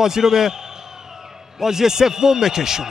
بازی رو به بازی سوم بکشونه.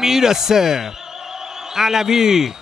می‌رسه. علوی.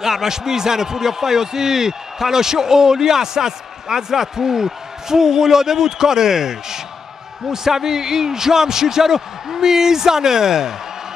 دربش می‌زنه. پوریا فیاضی. تلاش اولی است از حضرت پور فوقلاده بود کارش. موسوی اینجا هم شیرجه رو می‌زنه.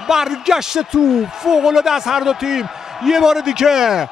برگشت تو فوقلاده از هر دو تیم. یه بار دیگه.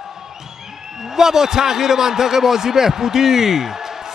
و با تغییر منطقه بازی بهبودی.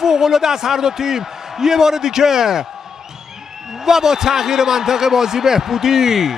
فوقلاده از هر دو تیم. یه بار دیگه. و با تغییر منطقه بازی بهبودی.